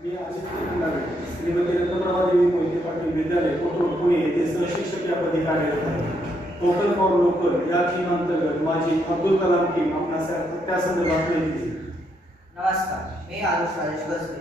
मी आशिष खंडागळे श्रीमती रत्नप्रभादेवी मोहिते पाटील विद्यालय कोथरूड पुणे येथे सहशिक्षक या पदी कार्यरत आहे टोकन फॉर लोकल या टीम अंतर्गत माझी अब्दुल कलाम टीम आपणास त्या संदर्भात माहिती नमस्कार मी आरुष राजेश बसले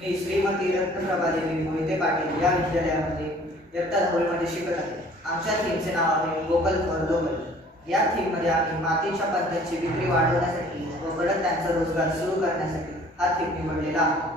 मी श्रीमती रत्नप्रभादेवी मोहिते पाटील या विद्यालयामध्ये इयत्ता दहावीमध्ये शिकत आहे. आमच्या थीमचे नाव आहे वोकल फॉर लोकल या थीममध्ये आम्ही मातीच्या पत्त्यांची विक्री वाढवण्यासाठी व परत त्यांचा रोजगार सुरू करण्यासाठी हा थीम निवडलेला आहे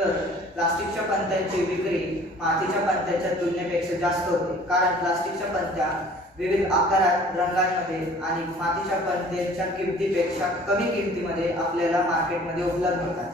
तर प्लास्टिकच्या पंत्यांची विक्री मातीच्या पंत्यांच्या तुलनेपेक्षा जास्त होते. कारण प्लास्टिकच्या पंत्या विविध आकारात रंगांमध्ये आणि मातीच्या पंत्यांच्या किमतीपेक्षा कमी किमतीमध्ये आपल्याला मार्केटमध्ये उपलब्ध होतात.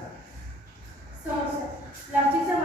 प्लास्टिकच्या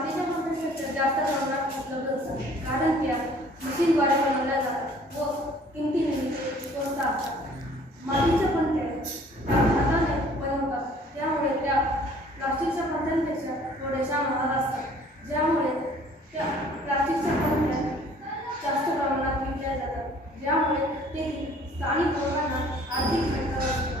ज्यामुळे तेथील स्थानिक लोकांना आर्थिक फटका बसतो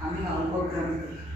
आम्ही हा उपक्रम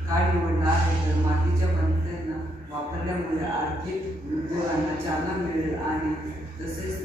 काय निवडला आहे तर मातीच्या पंथांना वापरल्यामुळे आर्थिक उद्योगांना चालना मिळेल आणि तसेच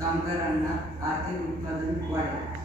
कामगारांना आर्थिक उत्पादन वाढेल.